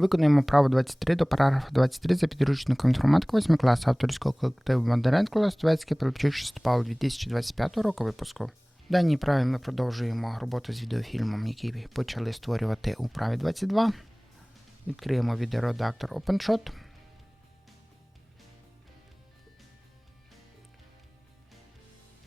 Виконуємо право 23 до параграфу 23 за підручником інформатика 8 класу авторського колективу Бондаренко Ластовецький Пилипчук Шестопал 2025 року випуску. В даній праві ми продовжуємо роботу з відеофільмом, який почали створювати у праві 22. Відкриємо відеоредактор OpenShot.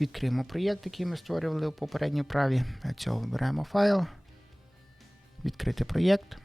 Відкриємо проєкт, який ми створювали у попередній праві. Для цього вибираємо файл. Відкрити проєкт.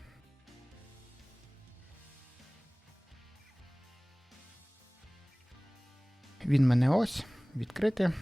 Він мене ось. Відкрити.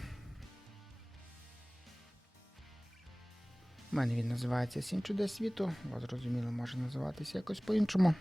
У мене він називається Сім чудес світу. Вас зрозуміло, може називатися якось по-іншому.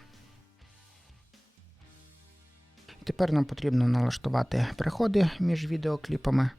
І тепер нам потрібно налаштувати переходи між відеокліпами,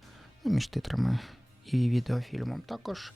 ну, між титрами і відеофільмом. Також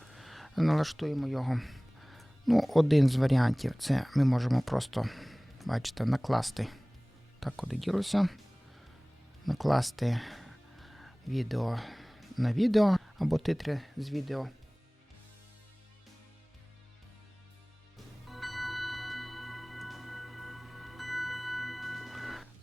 налаштуємо його. Ну, один з варіантів це ми можемо просто, бачите, накласти. Так, куди ділося. Накласти відео на відео або титри з відео.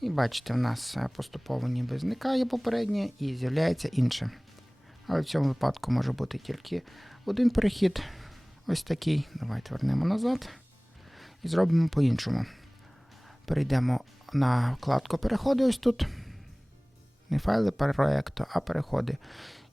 І бачите, в нас е, поступово ніби зникає попереднє і з'являється інше. Але в цьому випадку може бути тільки один перехід. Ось такий. Давайте вернемо назад. І зробимо по-іншому. Перейдемо на вкладку переходи ось тут. Не файли проєкту, а переходи.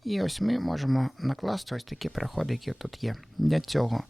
І ось ми можемо накласти ось такі переходи, які тут є. Для цього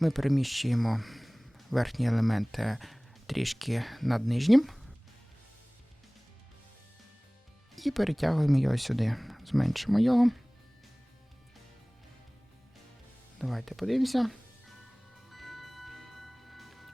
ми переміщуємо верхній елемент е, трішки над нижнім. І перетягуємо його сюди. Зменшимо його. Давайте подивимося.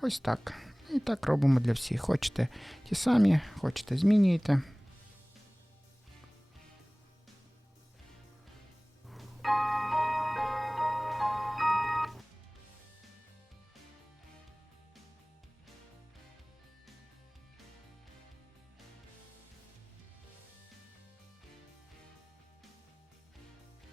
Ось так. І так робимо для всіх. Хочете ті самі, хочете змінюєте.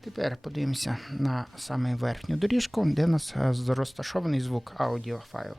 Тепер подивимося на саме верхню доріжку, де у нас е, розташований звук аудіофайл.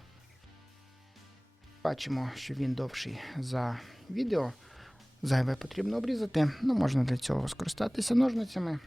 Бачимо, що він довший за відео. Зайве потрібно обрізати. Ну, можна для цього скористатися ножницями.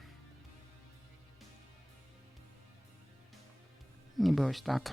Ніби ось так.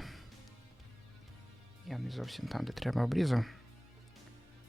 Я не зовсім там, де треба обрізав.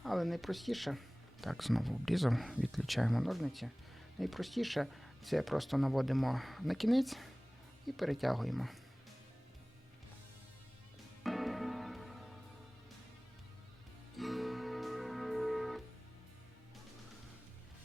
Але найпростіше. Так, знову обрізав, відключаємо ножниці. Найпростіше це просто наводимо на кінець і перетягуємо.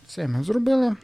Це ми зробили.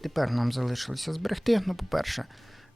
Тепер нам залишилося зберегти. Ну, по-перше,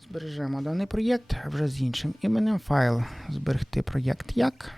збережемо даний проєкт вже з іншим іменем файл. Зберегти проєкт як.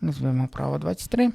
Назвемо право 23.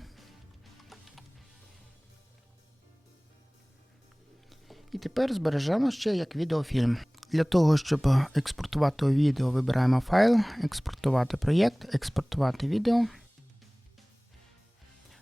І тепер збережемо ще як відеофільм. Для того, щоб експортувати відео, вибираємо файл, експортувати проєкт, експортувати відео.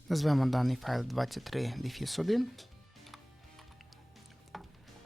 Назвемо даний файл 23-1.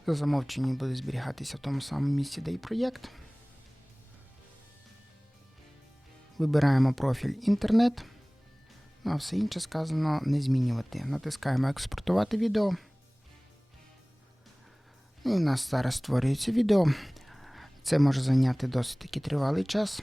За замовченням буде зберігатися в тому самому місці, де і проєкт. Вибираємо профіль інтернет. Ну, а все інше сказано не змінювати. Натискаємо експортувати відео. Ну, і у нас зараз створюється відео. Це може зайняти досить таки тривалий час.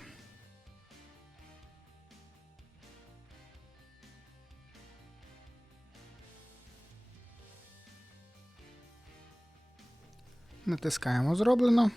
Натискаємо зроблено.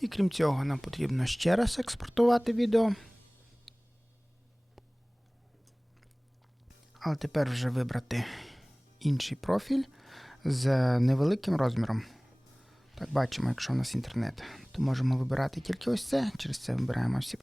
І крім цього, нам потрібно ще раз експортувати відео. Але тепер вже вибрати інший профіль з невеликим розміром. Так, бачимо, якщо у нас інтернет, то можемо вибирати тільки ось це. Через це вибираємо всі.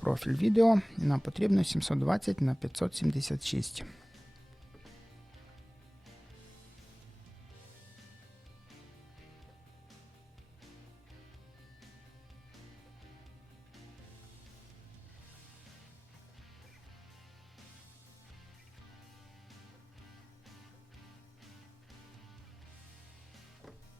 Профіль відео. Нам потрібно 720 на 576.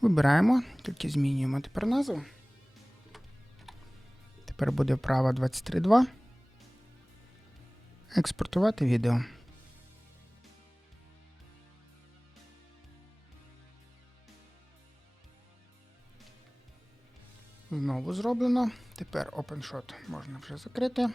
Вибираємо, тільки змінюємо тепер назву. Тепер буде вправа 23.2. Експортувати відео. Знову зроблено. Тепер OpenShot можна вже закрити.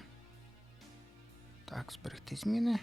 Так, зберегти зміни.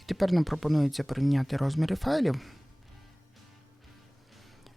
І тепер нам пропонується порівняти розміри файлів.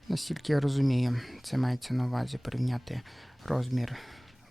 Наскільки я розумію, це мається на увазі порівняти розмір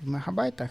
в мегабайтах.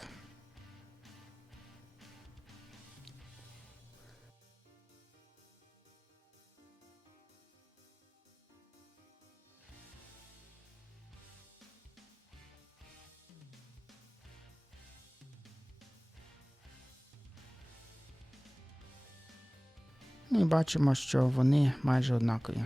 Ну, І бачимо, що вони майже однакові.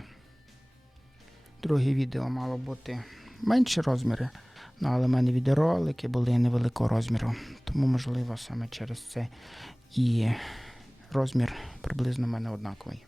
Друге відео мало бути менші розміри, ну, але в мене відеоролики були невеликого розміру, тому, можливо, саме через це і розмір приблизно в мене однаковий.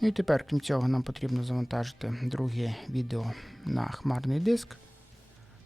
Ну і тепер, крім цього, нам потрібно завантажити друге відео на хмарний диск.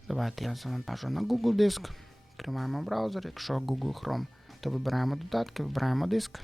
Давайте я завантажу на Google диск. Відкриваємо браузер, якщо Google Chrome то вибираємо додатки, вибираємо диск.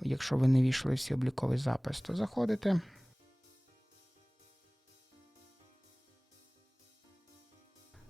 Якщо ви не війшли всі обліковий запис, то заходите.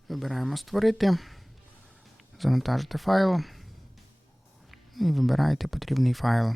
Вибираємо створити, завантажити файл і вибираєте потрібний файл.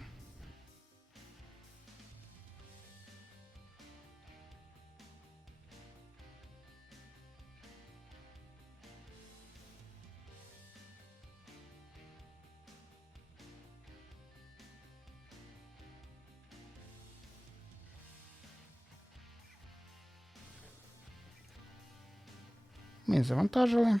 Ми завантажили.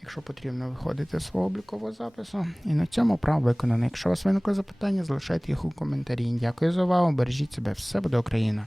Якщо потрібно, виходите з свого облікового запису. І на цьому прав виконано. Якщо у вас виникли запитання, залишайте їх у коментарі. Дякую за увагу. Бережіть себе. Все буде Україна!